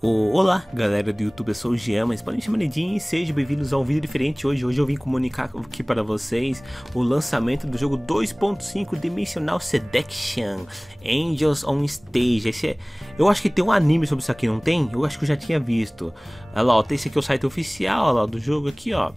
Olá, galera do YouTube, eu sou o Jean, mas podem chamar Jim e sejam bem-vindos a um vídeo diferente hoje. Hoje eu vim comunicar aqui para vocês o lançamento do jogo 2.5 Dimensional Seduction Angels on Stage. Esse é, eu acho que tem um anime sobre isso aqui, não tem? Eu acho que eu já tinha visto. Olha lá, ó, tem esse aqui é o site oficial lá, do jogo aqui, ó.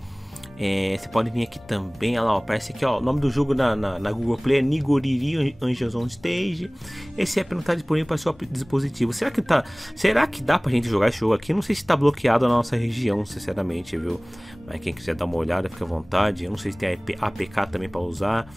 É, você pode vir aqui também, olha lá, ó, aparece aqui ó, o nome do jogo na, na, na Google Play é Nigoriri Angels on Stage. Esse app não está disponível para seu dispositivo. Será que tá? Será que dá pra gente jogar esse jogo aqui? Não sei se está bloqueado na nossa região, sinceramente, viu? Mas quem quiser dar uma olhada, fica à vontade. Eu não sei se tem APK também para usar.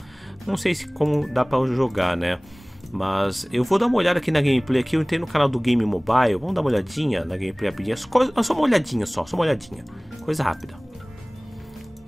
Não sei se como dá para jogar, né? Mas eu vou dar uma olhada aqui na gameplay aqui. Eu entrei no canal do Game Mobile. Vamos dar uma olhadinha na gameplay rapidinho. Só, só uma olhadinha só, só uma olhadinha. Coisa rápida.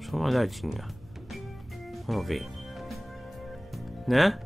Só uma olhadinha. Vamos ver. Né?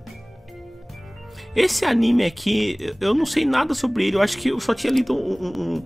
Esse anime aqui, eu não sei nada sobre ele. Eu acho que eu só tinha lido um,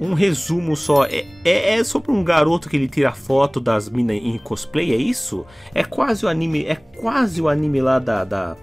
um, um resumo só. É, é, é, sobre um garoto que ele tira foto das minas em cosplay, é isso? É quase o anime. É quase o anime lá da. Da.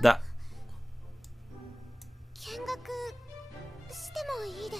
da...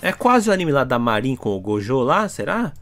É quase o anime lá da Marin com o Gojo lá, será?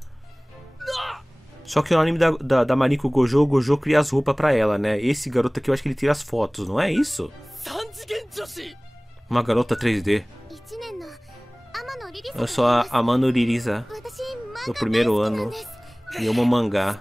Só que no anime da, da, da Mariko Gojo, o Gojo cria as roupas pra ela, né? Esse garoto aqui eu acho que ele tira as fotos, não é isso? Uma garota 3D. Eu sou a Amano Ririza, do primeiro ano. E uma mangá.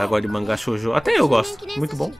Eu gosto de mangá shoujo. Até eu gosto. Muito bom.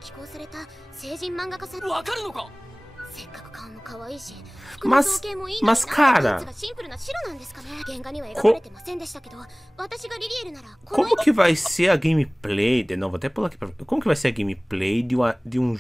Mas, mas cara, Co como que vai ser a gameplay? De novo, até pular aqui pra... Como que vai ser a gameplay de, uma, de um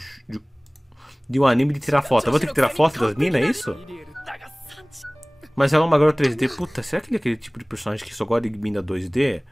de um anime de tirar foto? Eu vou ter que tirar foto das minas, é isso? Mas ela é uma garota 3D. Puta, será que ele é aquele tipo de personagem que só gosta de mina 2D?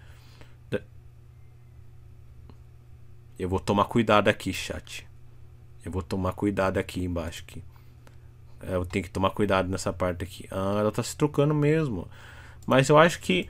Eu vou tomar cuidado aqui, chat. Eu vou tomar cuidado aqui embaixo. Aqui. É, eu tenho que tomar cuidado nessa parte aqui. Ah, ela tá se trocando mesmo. Mas eu acho que...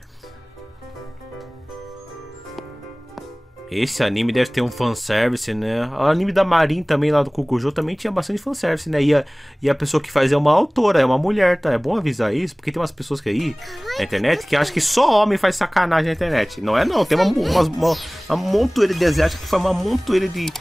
Esse anime deve ter um fanservice, né? O anime da Marin também, lá do Kukujo, também tinha bastante fanservice, né? E a, e a pessoa que faz é uma autora, é uma mulher, tá? É bom avisar isso, porque tem umas pessoas que aí na internet que acham que só homem faz sacanagem na internet. Não é não, tem uma, uma, uma, uma montoeira de asiática que foi uma montoeira de,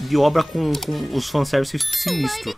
de obra com, com os fanservices sinistros.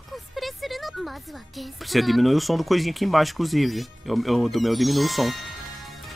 Precisa diminuir o som do coisinha aqui embaixo, inclusive. Eu, eu, do meu diminui o som.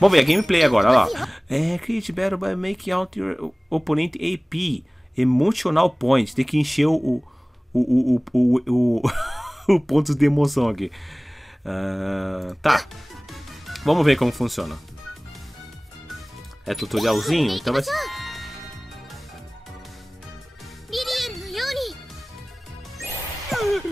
Vamos ver a gameplay agora, olha lá. É, create battle by making out your opponent AP. Emotional points. Tem que encher o, o, o, o, o, o pontos de emoção aqui. Uh, tá. Vamos ver como funciona. É tutorialzinho? Então vai ser...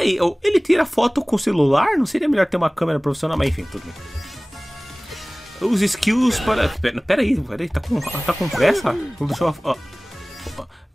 Pera aí, ele tira foto com o celular? Não seria melhor ter uma câmera profissional? Mas enfim, tudo bem. Os skills para... Pera, pera aí, pera aí, tá com, tá com pressa? Deixa eu... Ó.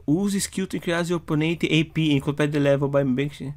Use skill to increase your opponent AP in competitive level by bank.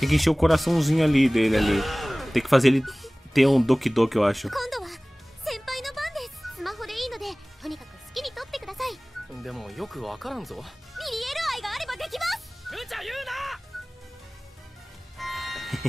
Tem que encher o coraçãozinho ali dele ali. Tem que fazer ele ter um Doki Doki, eu acho.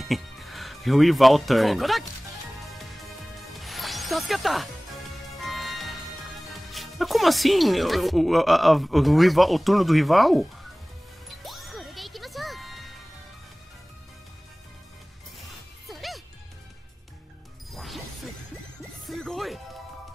Rival turn. Mas como assim? O, a, a, o, rival, o turno do rival?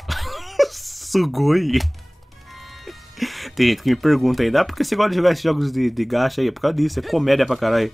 Sugoi. Tem gente que me pergunta ainda, ah, por que você gosta de jogar esses jogos de, de gacha aí? É por causa disso, é comédia pra caralho.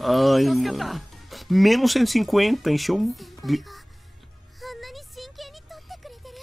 Ai, mano. Menos 150, encheu.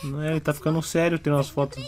Não é, ele tá ficando sério tendo umas fotos.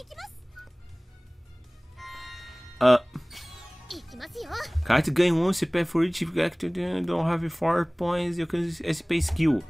Uh, Kite ganha 1 CP for each actor don't have 4 points you can SP skill.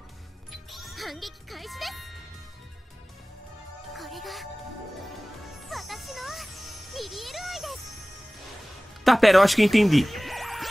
Tá, pera, eu acho que entendi.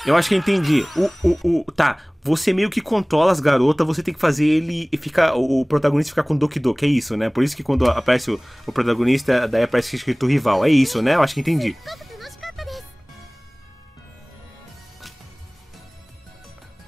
Eu acho que eu entendi. O, o, o, tá, você meio que controla as garotas, você tem que fazer ele ficar. O, o protagonista ficar com Doki Doki, é isso, né? Por isso que quando aparece o, o protagonista, daí aparece escrito rival. É isso, né? Eu acho que entendi.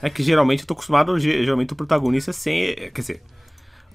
É que geralmente eu tô acostumado, geralmente o protagonista sem. Quer dizer,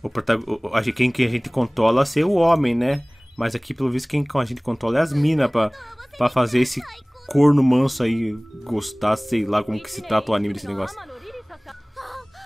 o protagonista, quem que a gente controla é ser o homem, né? Mas aqui, pelo visto, quem a gente controla é as minas pra, pra fazer esse corno manso aí gostar, sei lá como que se trata o anime desse negócio.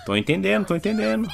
Tô entendendo, tô entendendo.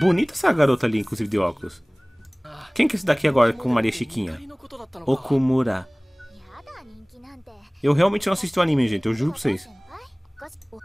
Bonita essa garota ali, inclusive de óculos. Quem que é esse daqui agora com Maria Chiquinha? Okumura. Eu realmente não assisti o anime, gente, eu juro pra vocês.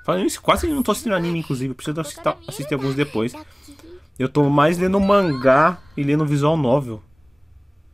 Falando isso, quase não tô assistindo anime, inclusive. Preciso assistir, assistir alguns depois. Eu tô mais lendo mangá e lendo visual novel.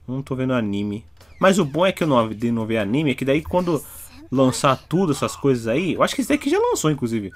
Não tô vendo anime. Mas o bom é que eu não, de não ver anime é que daí quando lançar tudo, essas coisas aí... Eu acho que esse daqui já lançou, inclusive.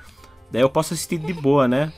Daí eu posso assistir de boa, né?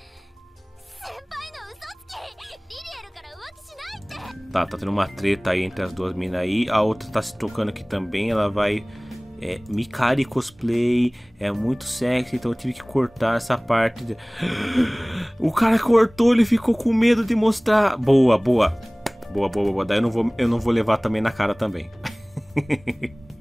Tá, tá tendo uma treta aí entre as duas minas aí. A outra tá se tocando aqui também. Ela vai é, Mikari cosplay, é muito sexy, então eu tive que cortar essa parte. De... O cara cortou, ele ficou com medo de mostrar. Boa, boa. Boa, boa, boa. Daí eu não vou, eu não vou levar também na cara também.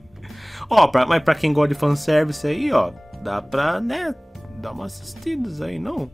ó, pra, mas pra quem gosta de fanservice aí, ó, dá pra, né, dar umas assistidas aí, não?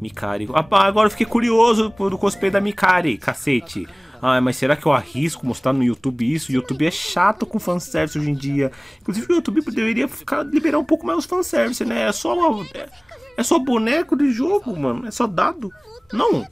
Mikari. Ah, agora eu fiquei curioso do cosplay da Mikari, cacete. Ah, mas será que eu arrisco mostrar no YouTube isso? O YouTube é chato com fanservice hoje em dia. Inclusive o YouTube deveria ficar, liberar um pouco mais os fanservice, né? É só uma, é, é só boneco de jogo, mano. É só dado. Não.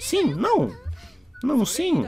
Sim, não. Não, sim.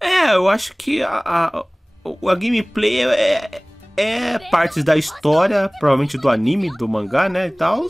É, eu acho que a, a, a gameplay é, é partes da história, provavelmente do anime, do mangá, né, e tal.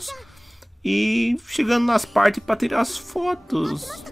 E chegando nas partes para tirar as fotos.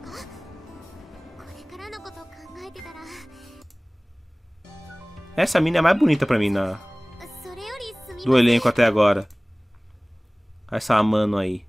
Essa mina é mais bonita pra mim na... do elenco até agora. Essa Amano aí.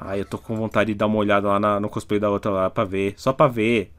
Ai, eu tô com vontade de dar uma olhada lá na, no cosplay da outra lá pra ver. Só pra ver.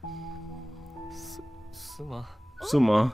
Suman.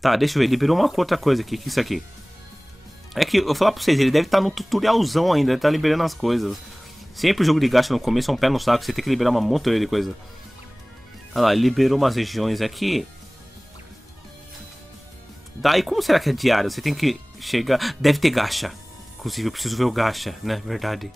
Tá, deixa eu ver. Liberou uma outra coisa aqui. O que é isso aqui? É que, eu vou falar pra vocês, ele deve estar tá no tutorialzão ainda, estar tá liberando as coisas. Sempre o jogo de gacha no começo é um pé no saco, você tem que liberar uma montoeira de coisa. Olha lá, liberou umas regiões aqui. Daí, como será que é diário? Você tem que chegar... Deve ter gacha. Inclusive, eu preciso ver o gacha, né? Verdade.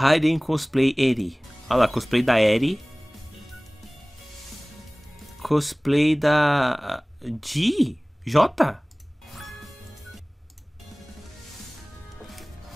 Hiding Cosplay Eri. Olha lá, cosplay da Eri cosplay da G? J?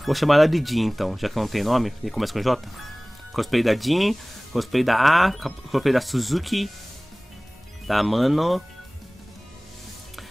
Vou chamar ela de Jean então, já que não tem nome, e começa com J. Cosplay da Jean, cosplay da A, cosplay da Suzuki, da Mano.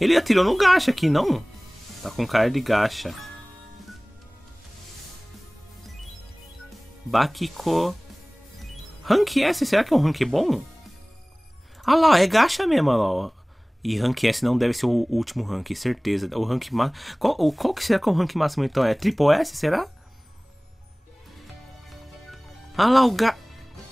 Ele atirou no gacha aqui, não? Tá com cara de gacha. Bakiko. Rank S, será que é um rank bom? Ah lá, é gacha mesmo, lá, E rank S não deve ser o último rank, certeza. O rank máximo. Qual, qual que será que é o rank máximo então? É Triple S, será? Ah lá, o ga.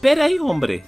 Pera aí, hombre.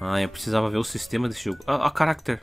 Ah, eu precisava ver o sistema desse jogo. Ah, a character.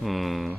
Hum.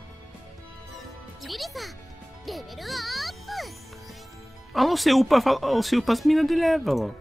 Ah, você upa, você upa as minas de level.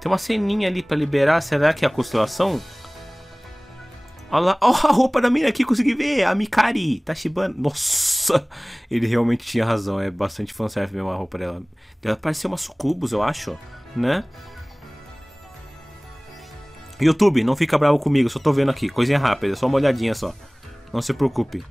Tem uma ceninha ali pra liberar. Será que é a constelação? Olha lá. A roupa da mina aqui, consegui ver. A Mikari. Tá. Nossa. Ele realmente tinha razão. É bastante fanservice mesmo a roupa dela. Ela parece uma sucubus, eu acho. Né? YouTube, não fica bravo comigo. Só tô vendo aqui. Coisinha rápida. Só uma olhadinha só. Não se preocupe.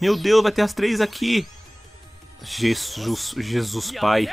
Meu Deus, vai ter as três aqui. Jesus, Jesus Pai.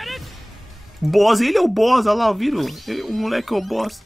Boss, ele é o boss, olha lá, viram? Ele, o moleque é o boss.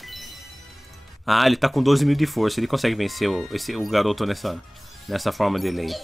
Ah, ele tá com 12 mil de força, ele consegue vencer o, esse, o garoto nessa, nessa forma dele aí.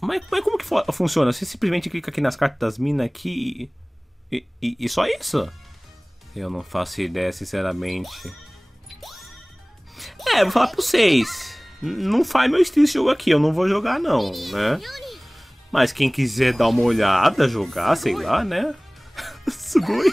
Mas, mas como que funciona? Você simplesmente clica aqui nas cartas das minas aqui e, e, e só isso? Eu não faço ideia, sinceramente. É, vou falar pra vocês. Não faz meu estilo esse jogo aqui, eu não vou jogar não, né? Mas quem quiser dar uma olhada, jogar, sei lá, né? Sugoi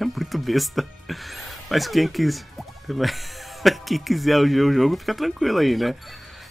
é muito besta. Mas quem quiser. quem quiser o jogo, fica tranquilo aí, né?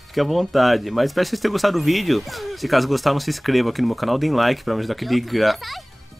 Fique à vontade. Mas espero que vocês tenham gostado do vídeo. Se caso gostaram, se inscreva aqui no meu canal, deem like pra me ajudar aqui de, gra...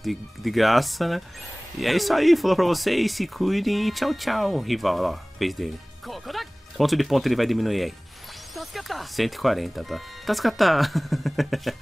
de, de graça, né? E é isso aí, falou pra vocês, se cuidem e tchau, tchau. Rival, ó, fez dele. Quanto de ponto ele vai diminuir aí? 140, tá. Tascatá!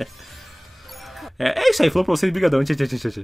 é, é isso aí, falou pra vocês, brigadão. Tchau, tchau, tchau, tchau.